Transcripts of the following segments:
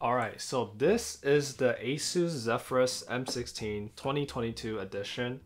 Alright, so this is the Asus Zephyrus M16 2022 edition.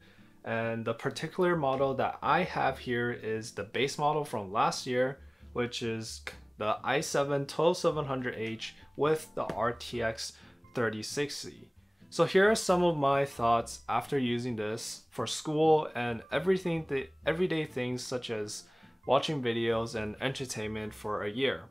And the particular model that I have here is the base model from last year, which is the i7 12700H with the RTX 3060. So here are some of my thoughts after using this for school and everything the everyday things such as watching videos and entertainment for a year.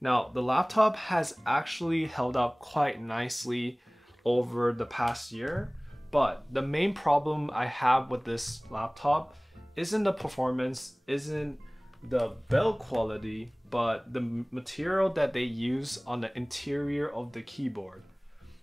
Now, the laptop has actually held up quite nicely over the past year, but the main problem I have with this laptop isn't the performance, isn't the build quality, but the material that they use on the interior of the keyboard.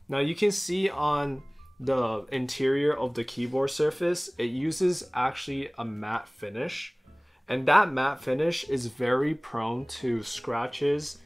Now you can see on the interior of the keyboard surface, it uses actually a matte finish. And that matte finish is very prone to scratches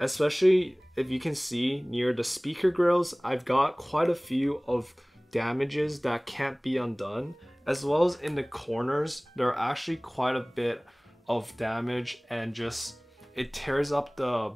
especially if you can see near the speaker grills, I've got quite a few of damages that can't be undone, as well as in the corners, there are actually quite a bit of damage and just it tears up the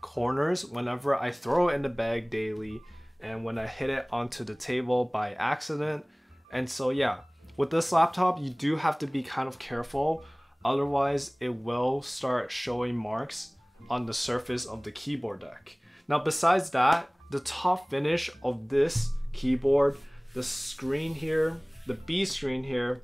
corners whenever I throw it in the bag daily and when I hit it onto the table by accident. And so yeah, with this laptop, you do have to be kind of careful. Otherwise, it will start showing marks on the surface of the keyboard deck. Now besides that, the top finish of this keyboard, the screen here, the B screen here,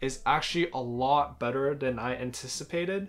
is actually a lot better than I anticipated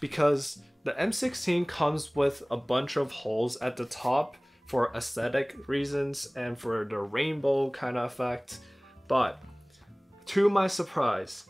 because the M16 comes with a bunch of holes at the top for aesthetic reasons and for the rainbow kind of effect. But to my surprise,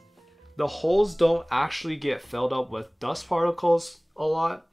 the holes don't actually get filled up with dust particles a lot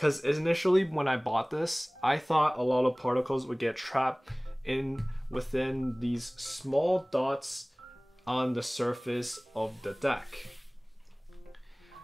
because initially when I bought this, I thought a lot of particles would get trapped in within these small dots on the surface of the deck.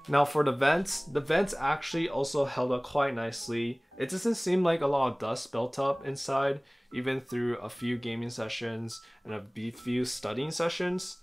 Now for the vents, the vents actually also held up quite nicely. It doesn't seem like a lot of dust built up inside, even through a few gaming sessions and a few studying sessions.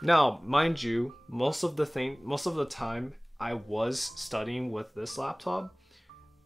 Now, mind you, most of the thing, most of the time, I was studying with this laptop.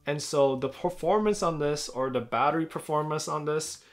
And so the performance on this or the battery performance on this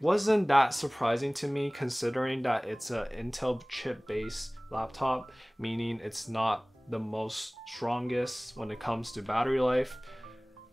wasn't that surprising to me considering that it's an Intel chip based laptop, meaning it's not the most strongest when it comes to battery life.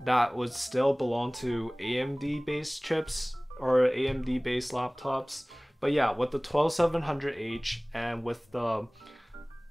That would still belong to AMD based chips or AMD based laptops. But yeah, with the 12700H and with the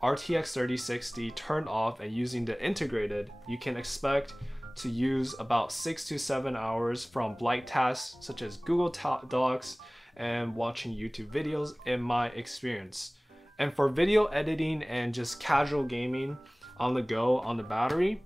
RTX 3060 turned off and using the integrated, you can expect to use about six to seven hours from light tasks such as Google Docs and watching YouTube videos in my experience. And for video editing and just casual gaming on the go on the battery,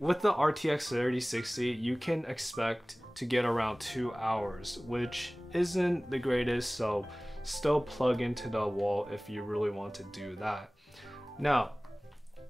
with the RTX 3060, you can expect to get around two hours, which isn't the greatest, so still plug into the wall if you really want to do that. Now,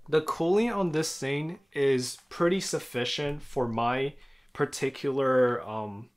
the cooling on this thing is pretty sufficient for my particular um,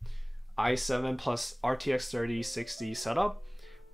i7 plus RTX 3060 setup,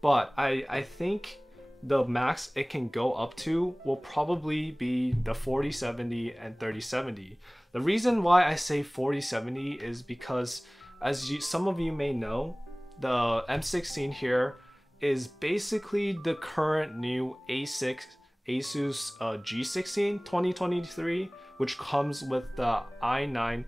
but I, I think the max it can go up to will probably be the 4070 and 3070. The reason why I say 4070 is because as you, some of you may know, the M16 here is basically the current new A6 Asus uh, G16 2023, which comes with the i9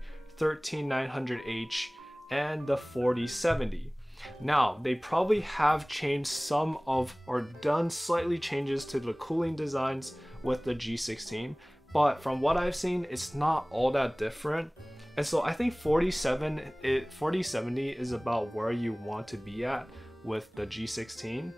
13900H and the 4070. Now, they probably have changed some of or done slightly changes to the cooling designs with the G16, but from what I've seen, it's not all that different. And so I think 47 it 4070 is about where you want to be at with the G16.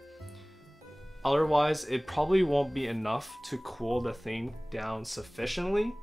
Otherwise, it probably won't be enough to cool the thing down sufficiently.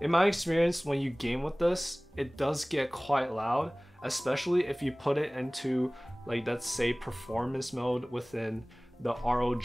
In my experience, when you game with this, it does get quite loud, especially if you put it into like let's say performance mode within the ROG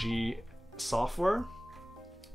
software.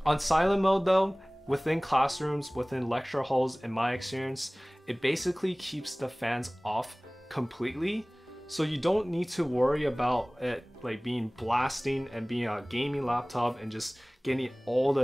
On silent mode though, within classrooms, within lecture halls, in my experience, it basically keeps the fans off completely so you don't need to worry about it like being blasting and being a gaming laptop and just getting all the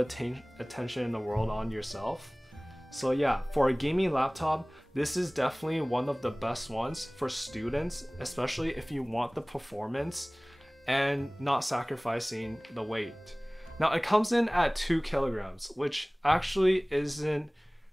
attention in the world on yourself. So yeah, for a gaming laptop, this is definitely one of the best ones for students, especially if you want the performance and not sacrificing the weight. Now it comes in at two kilograms, which actually isn't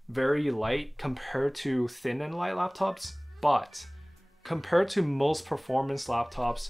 very light compared to thin and light laptops, but compared to most performance laptops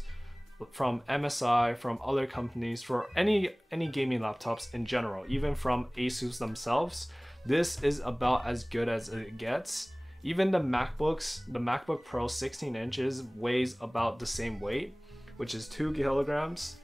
from MSI, from other companies, for any any gaming laptops in general, even from Asus themselves, this is about as good as it gets. Even the MacBooks, the MacBook Pro 16 inches weighs about the same weight, which is two kilograms.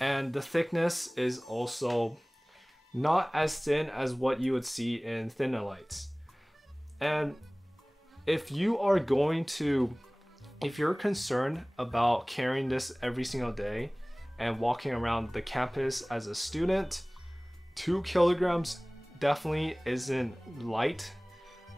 And the thickness is also not as thin as what you would see in thinner lights. And if you are going to, if you're concerned about carrying this every single day and walking around the campus as a student, two kilograms definitely isn't light,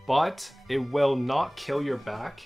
but it will not kill your back.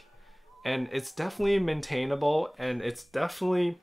And it's definitely maintainable and it's definitely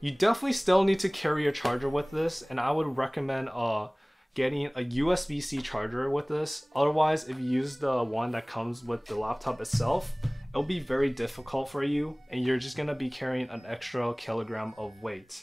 you definitely still need to carry a charger with this and I would recommend uh getting a USB-C charger with this. Otherwise, if you use the one that comes with the laptop itself, it'll be very difficult for you and you're just gonna be carrying an extra kilogram of weight.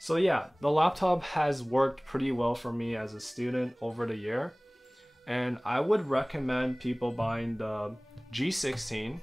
So yeah, the laptop has worked pretty well for me as a student over the year. And I would recommend people buying the G16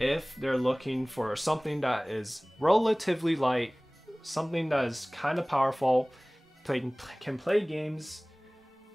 if they're looking for something that is relatively light, something that is kind of powerful, play, can play games,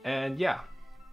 and yeah,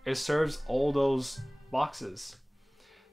it serves all those boxes.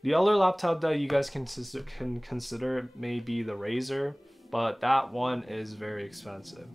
The other laptop that you guys can, can consider may be the Razer but that one is very expensive.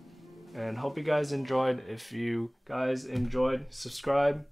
And hope you guys enjoyed. If you guys enjoyed, subscribe.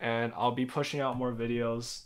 And I'll be pushing out more videos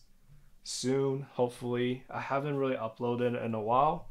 soon, hopefully. I haven't really uploaded in a while.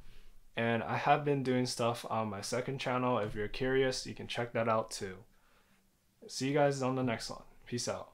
And I have been doing stuff on my second channel. If you're curious, you can check that out too. See you guys on the next one. Peace out.